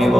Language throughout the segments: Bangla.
নিব।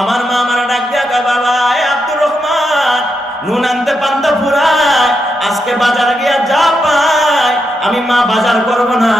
আমার মা আমার ডাক বাবা আব্দুর রহমান, নুন আনতে পান্তা ফুরায়, আজকে বাজার গিয়া যা পাই আমি মা বাজার করব না।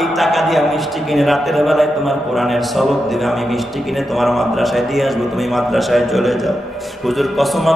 এই টাকা দিয়ে মিষ্টি কিনে রাতের বেলায় তোমার কোরআনের সবক দিবে। আমি মিষ্টি কিনে তোমার মাদ্রাসায় দিয়ে আসব, তুমি মাদ্রাসায় চলে যাও। হুজুর, কসম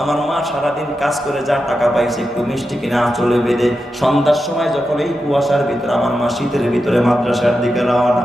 আমার মা সারাদিন কাজ করে যা টাকা পাইছে, একটু মিষ্টি কিনে আঁচলে বেঁধে সন্ধ্যার সময় যখন এই কুয়াশার ভিতরে, আমার মা শীতের ভিতরে মাদ্রাসার দিকে রওনা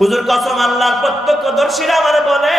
হুজুর কসম আল্লাহ, প্রত্যক্ষদর্শীরা আমার বলে,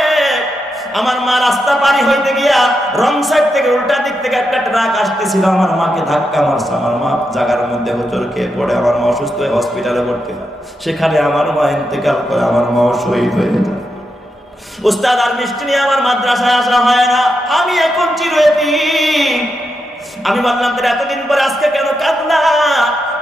আমার মা রাস্তা পারি হইতে গিয়া রং সাইড থেকে উল্টা দিক থেকে একটা ট্রাক আসতেছিল, আমার মাকে ধাক্কা মারছে, আমার মা জায়গার মধ্যে হোচর খেয়ে পড়ে, আমার মা অসুস্থ হয়ে হসপিটালে ভর্তি হয়। সেখানে আমার মা ইন্তেকাল করে, আমার মা শহীদ হয়ে যায়। উস্তাদ, আর মিষ্টি নিয়ে আমার মাদ্রাসায় আসা হয় না। আমি এখন চিরয়েতি আমি ভাবলাম, তোর এতদিন পরে আজকে কেন কাঁদলা?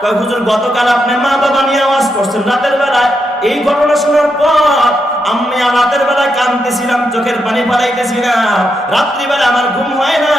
কয়, হুজুর, গতকাল আপনি মা বাবা নিয়ে আওয়াজ করছেন, রাতের বেলায় এই ঘটনা শোনার পর আমি রাতের বেলায় কাঁদতেছিলাম, চোখের পানি পালাইতেছিলাম। রাত্রিবেলা আমার ঘুম হয় না।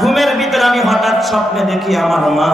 ঘুমের ভিতরে আমি হঠাৎ স্বপ্নে দেখি আমার মা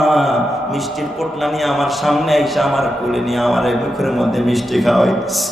মিষ্টির পোটলা নিয়ে আমার সামনে এসে আমার কোলে নিয়ে আমার এই মুখের মধ্যে মিষ্টি খাওয়াইতেছে।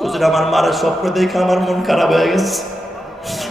হুজুর, আমার মারা স্বপ্ন দেখে আমার মন খারাপ হয়ে গেছে।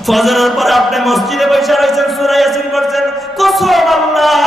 ফজরের পরে আপনি মসজিদে বসে রয়েছেন, সূরা ইয়াসিন পড়ছেন, কসম আল্লাহ।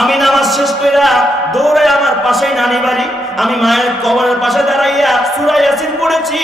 আমি নামাজ শেষ কইরা দৌড়ে আমার পাশে নানি বাড়ি আমি মায়ের কবরের পাশে দাঁড়াইয়া সুরা ইয়াসিন পড়েছি।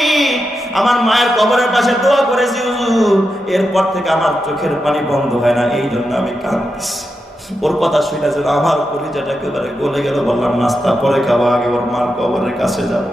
আমার মায়ের কবরের পাশে দোয়া করেছি, হুজুর। এরপর থেকে আমার চোখের পানি বন্ধ হয় না এই জন্য আমি কাঁদছি ওর কথা শুনে আমার কলিজাটা একেবারে গলে গেল, বললাম, নাস্তা পরে খাব, আগে ওর মার কবরের কাছে যাব।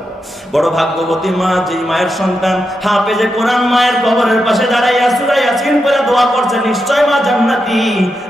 বড় ভাগ্যবতী মা, যেই মায়ের সন্তান, হাফেজে কোরআন মায়ের কবরের পাশে দাঁড়াইয়া সুরাই আসিন করে দোয়া করছে, নিশ্চয় মা জান্নাতি,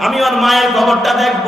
আমি ওর মায়ের কবরটা দেখব।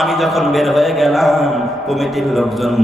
আমি যখন বের হয়ে গেলাম, কমিটির লোকজন,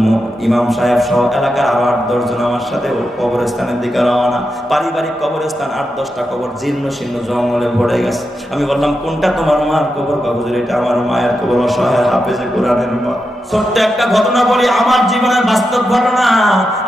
ইমাম সাহেব সহ এলাকার আরও আট দশজন আমার সাথে কবরস্থানের দিকে রওনা। পারিবারিক কবরস্থান, আট, দশটা কবর জীর্ণ শীর্ণ জঙ্গলে ভরে গেছে। আমি বললাম, কোনটা তোমার মার কবর কবর এটা আমার মায়ের কবর, অসহায় হাফেজে কোরআনের মা ছোট্ট একটা ঘটনা বলি, আমার জীবনের বাস্তব ঘটনা।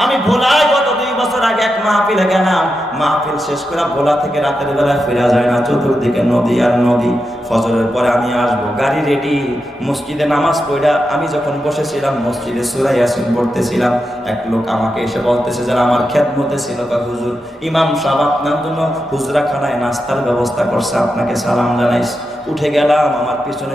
আমি ভোলায় গত দুই বছর আগে এক মাহফিলে গেলাম। মাহফিল শেষ করে ভোলা থেকে রাতের বেলায় ফেরা যায় না। চতুর্দিকে নদী আর নদী। ফজরের পরে আমি আসব। গাড়ি রেডি মসজিদে নামাজ পড়া। আমি যখন বসেছিলাম, মসজিদে সুরাই ইয়াসিন পড়তেছিলাম। এক লোক আমাকে এসে বলতেছে, যারা আমার খেদমতে ছিল, কয়, হুজুর, ইমাম সাহেব আপনার জন্য হুজরাখানায় নাস্তার ব্যবস্থা করছে। আপনাকে সালাম জানাইস উঠে গেলাম, আমার পিছনে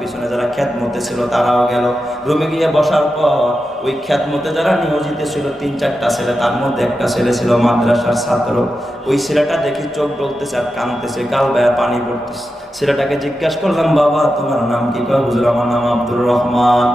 পিছনে যারা খ্যাতমতে ছিল তারাও গেল। রুমে গিয়ে বসার পর ওই খ্যাতমতে যারা নিয়োজিত ছিল, তিন চারটা ছেলে, তার মধ্যে একটা ছেলে ছিল মাদ্রাসার ছাত্র। ওই ছেলেটা দেখি চোখ ডলতেছে আর কানতেছে গাল বেয়া পানি পড়তেছে। ছেলেটাকে জিজ্ঞাসা করলাম, বাবা, তোমার নাম কি? কয়, হুজুর, আমার নাম আব্দুর রহমান।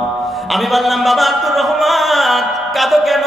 আমি বললাম, বাবা, আব্দুর রহমান, কাঁদো কেন?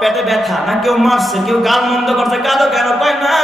পেটে ব্যথা, না কেউ মারছে, কেউ গাল মন্দ করছে, কাঁদো কেন? কয়, না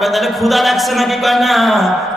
তাহলে ক্ষুধা লাগছে নাকি? কয়, না।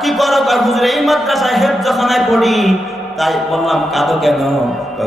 কি করো? কয়, হুজুর, এই মাদ্রাসায় হেফজখানায় পড়ি। তাই বললাম, কাঁদো কেন?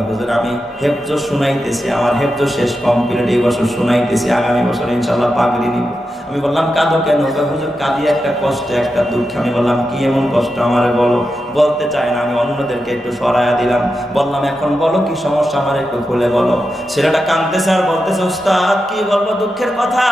হুজুর, আমি হেফজ শুনাইতেছি, আমার হেফজ শেষ কমপ্লিট এই বছর শুনাইতেছি, আগামী বছর ইনশাল্লাহ পাগড়ি নিব। আমি বললাম, কাঁদো কেন? হুজুর কাঁদি একটা কষ্টে, একটা দুঃখ। আমি বললাম, কি এমন কষ্ট আমারে বলো? বলতে চায় না, আমি অন্যদেরকে একটু সরাইয়া দিলাম। বললাম, এখন বলো কি সমস্যা আমার একটু খুলে বলো। ছেলেটা কাঁদতেছে আর বলতেছে উস্তাদ কি বলব দুঃখের কথা?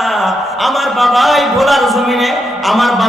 আমার বাবাই ভোলার জমিনে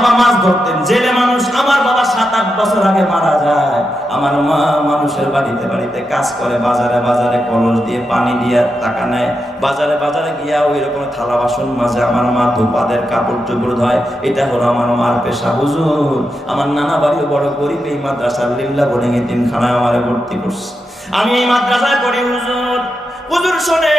বাবা মাছ ধরতেন। জেলে মানুষ আমার বাবা সাত আট বছর আগে মারা যায়। আমার মা মানুষের বাড়িতে বাড়িতে কাজ করে, বাজারে বাজারে কলস দিয়ে, পানি দিয়ে টাকা নেয়। বাজারে বাজারে গিয়া ওই রকম থালা বাসন মাঝে আমার মা ধোপাদের কাপড় চোপড় ধয়। এটা হলো আমার মার পেশা। হুজুর, আমার নানা বাড়িও বড় গরিব এই মাদ্রাসার লিল্লা বোর্ডিং তিনখানায় আমারে ভর্তি করছে। আমি এই মাদ্রাসায় পড়ি, হুজুর। হুজুর শোনে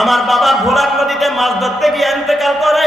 আমার বাবা ভোলার নদীতে মাছ ধরতে গিয়ে ইন্তেকাল করে।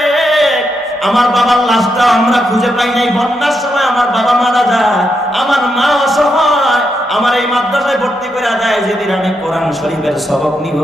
আমার বাবার লাশটা আমরা খুঁজে পাই নাই। বন্যার সময় আমার বাবা মারা যায়, আমার মা অসহায় আমার এই মাদ্রাসায় ভর্তি করে যায়, যেদিন আমি কোরআন শরীফের সবক নিব।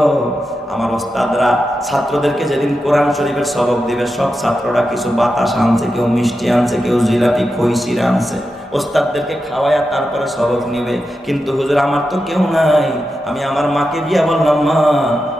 আমার ওস্তাদরা ছাত্রদেরকে যেদিন কোরআন শরীফের সবক দিবে, সব ছাত্ররা কিছু বাতাস আনছে, কেউ মিষ্টি আনছে, কেউ জিলাপি, খই আনছে। ওস্তাদদেরকে খাওয়ায়া তারপরে সবক নিবে। কিন্তু হুজুর, আমার তো কেউ নাই। আমি আমার মাকে গিয়া বললাম, মা,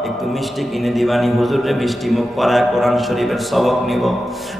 একটু মিষ্টি কিনে দিবানি। হুজুর রে, মিষ্টি মুখ করায় কোরআন শরীফের সবক নিব।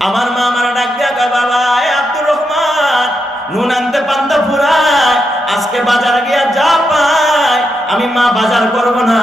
আমার মা আমার ডাক দিয়া বাবা আব্দুর রহমান, নুন আনতে পান্তা ফুরায়। আজকে বাজারে গিয়া যা পাই আমি মা বাজার করব না।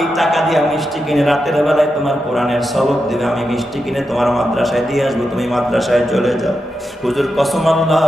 এই টাকা দিয়ে মিষ্টি কিনে রাতের বেলায় তোমার কোরআনের সবক দিবে। আমি মিষ্টি কিনে তোমার মাদ্রাসায় দিয়ে আসব। তুমি মাদ্রাসায় চলে যাও। হুজুর, কসম আল্লাহ,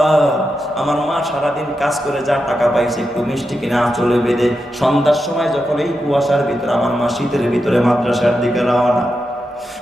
আমার মা সারাদিন কাজ করে যা টাকা পাইছে, একটু মিষ্টি কিনে আঁচলে বেঁধে সন্ধ্যার সময় যখন এই কুয়াশার ভিতরে, আমার মা শীতের ভিতরে মাদ্রাসার দিকে রওনা।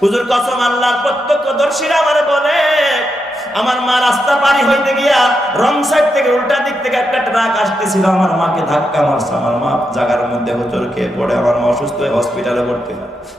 হুজুর, কসম আল্লাহ, প্রত্যক্ষদর্শীরা আমার বলে আমার মা রাস্তা পারি হইতে গিয়া রং সাইড থেকে উল্টা দিক থেকে একটা ট্রাক আসতেছিল, আমার মাকে ধাক্কা মারছে, আমার মা জায়গার মধ্যে হোচর খেয়ে পড়ে, আমার মা অসুস্থ হয়ে হসপিটালে ভর্তি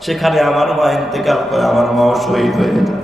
সেখানে আমার মা ইন্তেকাল করে, আমার মা শহীদ হয়ে যায়।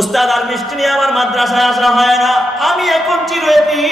উস্তাদ, আর মিষ্টি নিয়ে আমার মাদ্রাসায় আসা হয় না। আমি এখন চিরয়েতি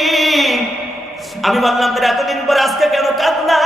আমি বললাম, তোর এতদিন পরে আজকে কেন কাঁদলা?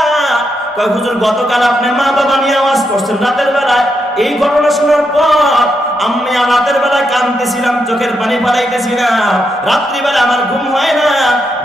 কয়, হুজুর, গতকাল আপনি মা বাবা নিয়ে আওয়াজ করছেন রাতের বেলায়। এই ঘটনা শোনার পর আমি রাতের বেলায় কাঁদতেছিলাম, চোখের পানি পালাইতেছিলাম রাত্রিবেলা আমার ঘুম হয় না।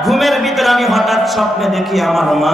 ঘুমের ভিতরে আমি হঠাৎ স্বপ্নে দেখি আমার মা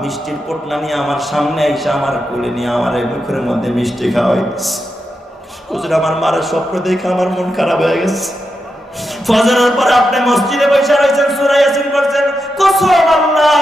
মিষ্টির পোটলা নিয়ে আমার সামনে এসে আমার কোলে নিয়ে আমার এই মুখের মধ্যে মিষ্টি খাওয়াইতেছে। হুজুর, আমার মারের স্বপ্ন দেখে আমার মন খারাপ হয়ে গেছে। ফজরের পরে আপনি মসজিদে বসে রয়েছেন সূরা ইয়াসিন পড়ছেন, কসম আল্লাহ।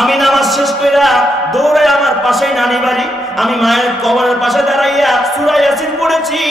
আমি নামাজ শেষ কইরা দৌড়ে আমার পাশেই নানি বাড়ি আমি মায়ের কবরের পাশে দাঁড়াইয়া সূরা ইয়াসিন পড়েছি।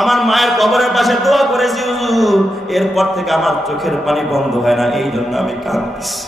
আমার মায়ের কবরের পাশে দোয়া করেছি, হুজুর। এরপর থেকে আমার চোখের পানি বন্ধ হয় না এই জন্য আমি কাঁদতেছি।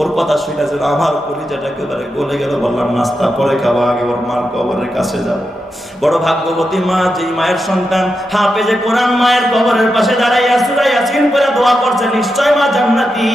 ওর কথা শুনে যেন আমার পরিচয়টা একেবারে গলে গেল, বললাম, নাস্তা পরে খাব, আগে ওর মার কবরের কাছে যাব। বড় ভাগ্যবতী মা, যেই মায়ের সন্তান, হাফেজে কোরআন মায়ের কবরের পাশে দাঁড়াইয়া সুরাই ইয়াসিন করে দোয়া করছে, নিশ্চয় মা জান্নাতি,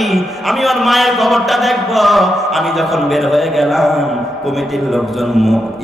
আমি ওর মায়ের কবরটা দেখব। আমি যখন বের হয়ে গেলাম কমিটির লোকজন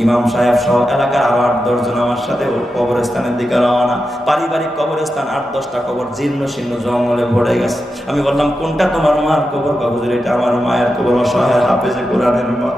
ইমাম সাহেব সহ এলাকার আরও আট দশজন আমার সাথে কবরস্থানের দিকে রওনা। পারিবারিক কবরস্থান, আট, দশটা কবর জীর্ণ শীর্ণ জঙ্গলে ভরে গেছে। আমি বললাম, কোনটা তোমার মার কবর? কবর এটা আমার মায়ের কবর, অসহায় হাফেজে কোরআনের মা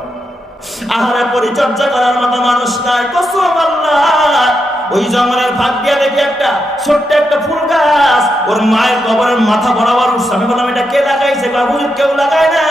আহারে পরিচর্যা করার মতো মানুষ নাই, কসম আল্লাহ। ওই জঙ্গলের দিয়া দেখি একটা ছোট্ট একটা ফুল গাছ, ওর মায়ের কবরের মাথা বরাবর উঠছে। আমি বললাম, এটা কে লাগাইছে? বাবু কেউ লাগায় নাই?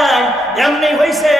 এমনি হইছে,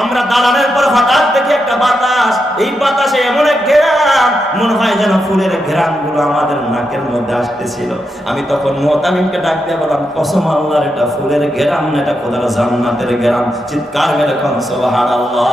আমরা দাঁড়ানোর পর হঠাৎ দেখি একটা বাতাস। এই বাতাসে এমন এক ঘেরান, মনে হয় যেন ফুলের ঘেরানগুলো আমাদের নাকের মধ্যে আসতেছিল। আমি তখন মোতামিমকে ডাক দিয়ে বললাম, কসম আল্লাহর এটা ফুলের ঘেরান না এটা কোথাও জান্নাতের ঘেরান। চিৎকার মেরে কন সুবহানাল্লাহ।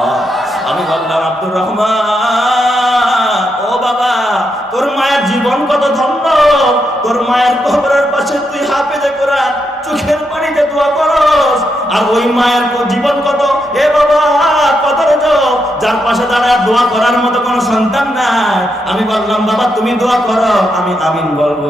আমি বললাম, আব্দুর রহমান, ও বাবা, তোর মায়ের জীবন কত ধন্য। তোর মায়ের কবরের পাশে তুই হাফেজে কোরআন, চোখের পানিতে দোয়া করস আর ওই মায়ের জীবন কত? এ বাবা, কত যার পাশে দাঁড়ায় দোয়া করার মতো কোনো সন্তান নাই। আমি বললাম, বাবা, তুমি দোয়া করো। আমি আমিন বলব।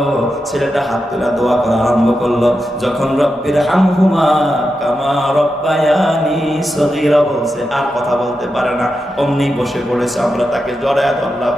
ছেলেটা হাত তুলে দোয়া করা আরম্ভ করল। যখন রব্বির হামহুমা কামা রব্বায়ানি সগীরা বলছে, আর কথা বলতে পারে না। অমনি বসে পড়েছে, আমরা তাকে জড়ায় ধরলাম।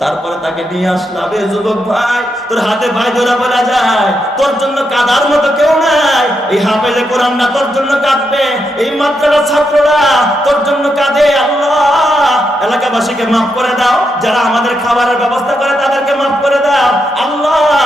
তারপরে তাকে নিয়ে আসলাম, এ যুবক ভাই, তোর হাতে ভাই ধরা বলা যায়, তোর জন্য কাদার মতো কেউ নাই, এই হাফেজে কোরআন না তোর জন্য কাঁদবে, এই মাত্রার ছাত্ররা তোর জন্য কাঁদে, আল্লাহ, এলাকাবাসীকে মাফ করে দাও, যারা আমাদের খাবারের ব্যবস্থা করে তাদেরকে মাফ করে দাও, আল্লাহ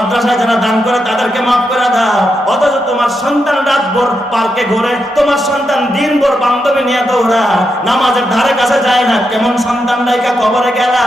মাদ্রাসায় যারা দান করে তাদেরকে মাফ করে দাও। অথচ তোমার সন্তান রাত ভোর পার্কে ঘুরে, তোমার সন্তান দিন ভোর বান্ধবী নিয়ে দৌড়া নামাজের ধারে কাছে যায় না, কেমন সন্তান রাইকা কবরে গেলা।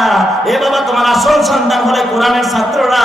এ বাবা, তোমার আসল সন্তান হলে কোরআনের ছাত্ররা।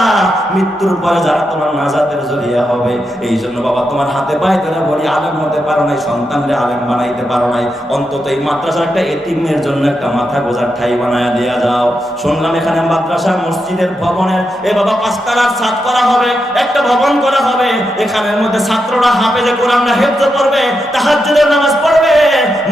মৃত্যুর পরে যারা তোমার নাজাতের জরিয়া হবে এই জন্য বাবা, তোমার হাতে পায়ে ধরে বলি, আলেম হতে পারো নাই সন্তানরে আলেম বানাইতে পারো নাই। অন্তত এই মাদ্রাসার একটা এতিমের জন্য একটা মাথা গোজার ঠাই বানায় দেয়া যাও। শুনলাম এখানে মাদ্রাসা, মসজিদের ভবনের, এ বাবা, পাঁচতলার ছাদ করা হবে, একটা ভবন করা হবে, এখানের মধ্যে ছাত্ররা হাফেজে কোরআনরা হেফজ করবে, তাহাজ্জুদের নামাজ পড়বে,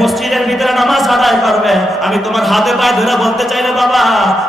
মসজিদের ভিতরে নামাজ আদায় করবে। আমি তোমার হাতে পায়ে ধরে বলতে চাইলে বাবা,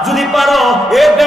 যদি পারো ব্যাংকের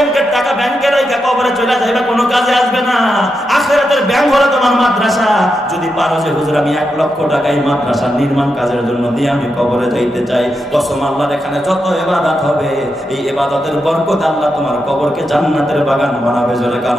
টাকা ব্যাংকে রেখে কবরে চলে যাবে কোনো কাজে আসবে না। আখেরাতের ব্যাংক হলো তোমার মাদ্রাসা। যদি পারো যে হুজুর, আমি এক লক্ষ টাকা এই মাদ্রাসা নির্মাণ কাজের জন্য দিয়ে আমি কবরে যাইতে চাই। কসম আল্লাহর এখানে যত এবাদত হবে, এই এবাদতের বরকত আল্লাহ তোমার কবরকে জান্নাতের বাগান বানাবে জোরে কান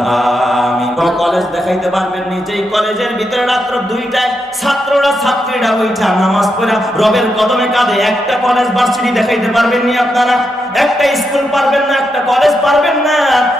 আমি কলেজ দেখাইতে পারবেন নি, যেই কলেজের ভিতরে রাত্র দুইটায় ছাত্ররা, ছাত্রীরা ওইটা নামাজ পড়া, রবের কদমে কাঁদে। একটা কলেজ ভার্সিটি দেখাইতে পারবেন নি আপনারা? একটা স্কুল পারবেন না, একটা কলেজ পারবেন না,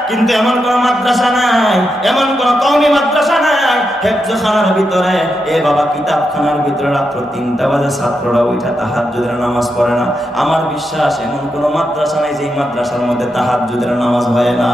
কিন্তু এমন কোন মাদ্রাসা নাই, এমন কোন কওমি মাদ্রাসা নাই, হেফজখানার ভিতরে, এ বাবা কিতাবখানার ভিতরে রাত্র তিনটা বাজে ছাত্ররা ওইটা তাহাজ্জুদের নামাজ পড়ে না। আমার বিশ্বাস, এমন কোন মাদ্রাসা নাই যেই মাদ্রাসার মধ্যে তাহাজ্জুদের নামাজ হয় না।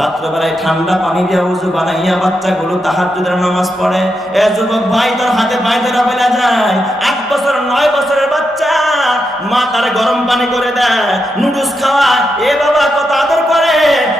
রাত্রবেলায় ঠান্ডা পানি দিয়ে উজু বানাইয়া বাচ্চাগুলো তাহাজ্জুদের নামাজ পড়ে। এ যুবক ভাই তোর হাতে ধরা বেলা যায়। আট বছর, নয় বছরের বাচ্চা, মা তারে গরম পানি করে দেয়, নুডলস খাওয়ায় এ বাবা কত আদর করে।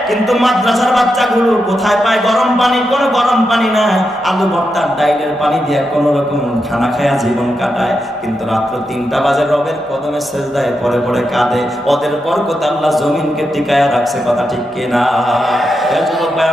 কিন্তু মাদ্রাসার বাচ্চাগুলো কোথায় পায় গরম পানি? কোনো গরম পানি নাই। আলু ভর্তার ডাইলের পানি দিয়ে কোন রকম খানা খায়া জীবন কাটায়। কিন্তু রাত্র তিনটা বাজে, রবের কদমে সেজদায় পরে পরে কাঁদে। ওদের বরকত আল্লাহ জমিনকে টিকায়া রাখছে, কথা ঠিক কিনা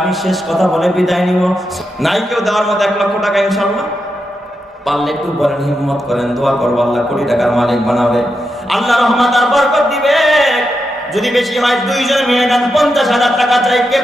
আমি শেষ কথা বলে বিদায় নিব। নাই কেউ দেওয়ার মতো এক লক্ষ টাকা ইনশাল্লাহ পারলে একটু বলেন হিম্মত করেন, দোয়া করব আল্লাহ, কোটি টাকার মালিক বানাবে। আল্লাহ রহমান আর বরকত দিবে। যদি বেশি হয় দুইজন মেয়ে দেন পঞ্চাশ হাজার টাকা চাই। কে